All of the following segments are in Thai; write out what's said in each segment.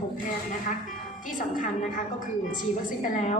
ทุกแพทย์นะคะ ที่สำคัญนะคะก็คือฉีดวัคซีนไปแล้ว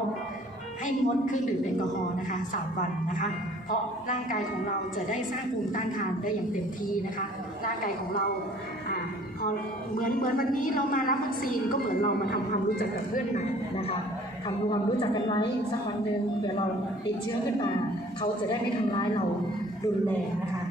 ให้งดเครื่องดื่มแอลกอฮอล์นะคะสามวันนะคะ เพราะร่างกายของเราจะได้สร้างภูมิต้านทานได้อย่างเต็มที่นะคะ ร่างกายของเราอาพอเหมือนเหมือนวันนี้เรามารับวัคซีนก็เหมือนเรามาทำความรู้จักกับเพื่อนใหม่นะคะทำความรู้จักกันไว้สักวันหนึ่งเผื่อเราติดเชื้อขึ้นมา เขาจะได้ไม่ทำร้ายเรารุนแรงนะคะ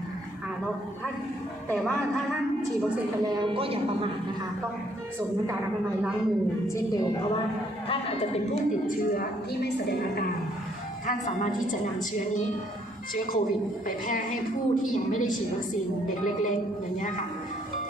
อ่าเราถ้าแต่ว่าถ้าท่าน ฉีดวัคซีนไปแล้วก็อย่าประมาทนะคะ ต้องสวมหน้ากากอนามัยล้างมือเช่นเดิมเพราะว่าท่านอาจจะเป็นผู้ติดเชื้อที่ไม่แสดงอาการ ท่านสามารถที่จะนำเชื้อนี้เชื้อโควิด ไปแพร่ให้ผู้ที่ยังไม่ได้ฉีดวัคซีนเด็กเล็ก ๆ อย่างนี้ยค่ะ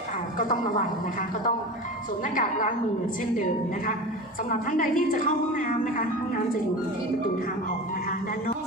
อ่าก็ต้องระวังนะคะ ก็ต้องสวมหน้ากากล้างมือเช่นเดิมนะคะสำหรับท่านใดที่จะเข้าห้องน้ำนะคะห้องน้ำจะอยู่ที่ประตูทางออกนะคะ ด้านนอก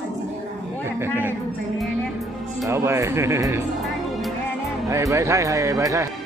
โอ้ยอยากได้ลูกไป แม่เนี่ยเ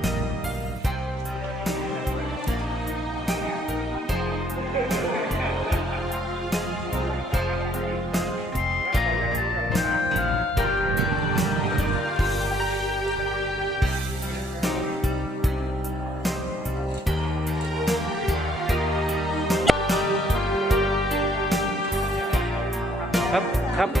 ครับครับ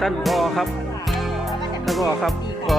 ท่านพ่อครับท่านพ่อครับก็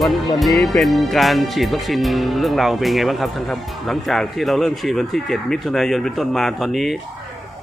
วันวันนี้เป็นการฉีดวัคซีนเรื่องราวเป็นไงบ้างครับท่านครับ หลังจากที่เราเริ่มฉีดวันที่ 7 มิถุนายนเป็นต้นมาตอนนี้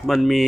มันมี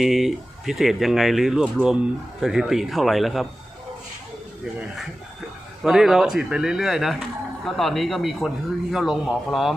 พิเศษยังไงหรือรวบรวมสถิติเท่าไหร่แล้วครับ ยังไงวันนี้เราก็ฉีดไปเรื่อยๆนะก็ตอนนี้ก็มีคนที่เขาลงหมอพร้อม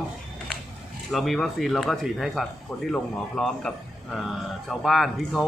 เรามีวัคซีนเราก็ฉีดให้กับคนที่ลงหมอพร้อมกับเอ่อชาวบ้านที่เขา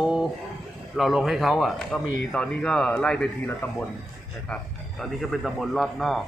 เราลงให้เขาอะ ก็มีตอนนี้ก็ไล่ไปทีละตำบลนะครับ ตอนนี้ก็เป็นตำบลรอบนอก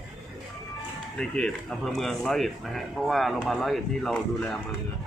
ในเขตอำเภอเมืองร้อยเอ็ดนะฮะเพราะว่าโรงพยาบาลร้อยเอ็ดนี่เราดูแลอำเภอเมือง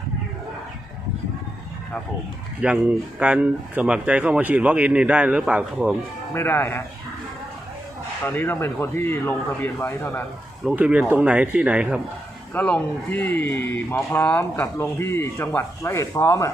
ครับผม อย่างการสมัครใจเข้ามาฉีดวอล์กอินนี่ได้หรือเปล่าครับผม ไม่ได้ฮะตอนนี้ต้องเป็นคนที่ลงทะเบียนไว้เท่านั้น ลงทะเบียนตรงไหนที่ไหนครับ ก็ลงที่หมอพร้อมกับลงที่จังหวัดร้อยเอ็ดพร้อมอะ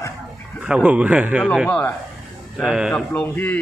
ครับผมก็ลงเท่าไหร่ เออ กับลงที่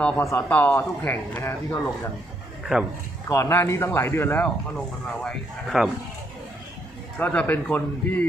รอพสตทุกแห่งนะฮะที่เขาลงกัน ครับก่อนหน้านี้ตั้งหลายเดือนแล้วก็ลงกันมาไว้นะครับ ก็จะเป็นคนที่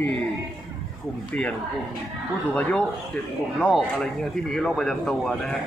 กลุ่มเสี่ยงกลุ่มผู้สูงอายุติดกลุ่มโรคอะไรเงี้ยที่มีโรคประจำตัวนะฮะ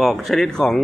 บอกชนิดของ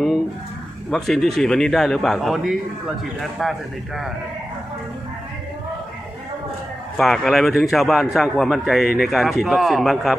วัคซีนที่ฉีดวันนี้ได้หรือเปล่าคตรับอนนี้เราฉีดแอสตราเซเนกา ฝากอะไรมาถึงชาวบ้านสร้างความมั่นใจในการฉีดวัคซีนบ้างครับ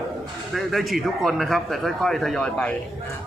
ได้ได้ฉีดทุกคนนะครับ แต่ค่อย ๆ ทยอยไปนะฮะ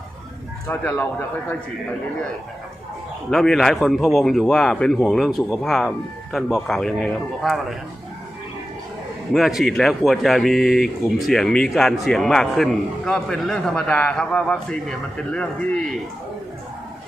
ก็จะเราจะค่อย ๆ ฉีดไปเรื่อยๆนะครับแล้วมีหลายคนพะวงอยู่ว่าเป็นห่วงเรื่องสุขภาพท่านบอกกล่าวยังไงครับ สุขภาพอะไรฮะเมื่อฉีดแล้วกลัวจะมีกลุ่มเสี่ยงมีการเสี่ยงมากขึ้น ก็เป็นเรื่องธรรมดาครับว่าวัคซีนเนี่ยมันเป็นเรื่องที่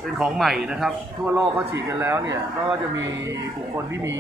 เป็นของใหม่นะครับ ทั่วโลกเขาฉีดกันแล้วเนี่ยก็จะมีบุคคลที่มี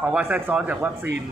ภาวะแทรกซ้อนจากวัคซีน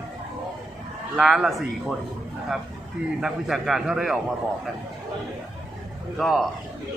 ล้านละสี่คนนะครับ ที่นักวิชาการเขาได้ออกมาบอกกัน ก็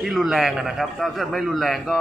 ที่รุนแรงอะนะครับ ถ้าเกิดไม่รุนแรงก็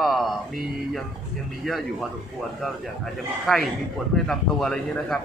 มียังยังมีเยอะอยู่พอสมควรก็อย่างอาจจะมีไข้มีปวดเมื่อยตามตัวอะไรอย่างเงี้ยนะครับ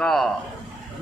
ก็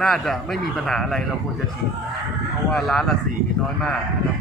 น่าจะไม่มีปัญหาอะไรเราควรจะฉีดนะเพราะว่าล้านละสี่นี่น้อยมากนะครับ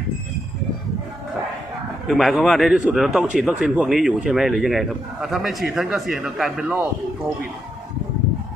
คือหมายความว่าในที่สุดเราต้องฉีดวัคซีนพวกนี้อยู่ใช่ไหมหรือยังไงครับอะถ้าไม่ฉีดท่านก็เสี่ยงต่อการเป็นโรคโควิด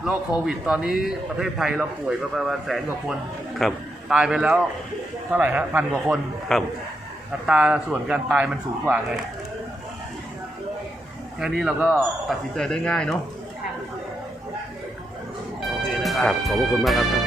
โรคโควิด ตอนนี้ประเทศไทยเราป่วยไปประมาณแสนกว่าคน ครับ ตายไปแล้วเท่าไหร่ฮะพันกว่าคนครับ อัตราส่วนการตายมันสูงกว่าไงแค่นี้เราก็ตัดสินใจได้ง่ายเนาะโอเคนะคครัรับ บขอบพระคุณมากครับท่าน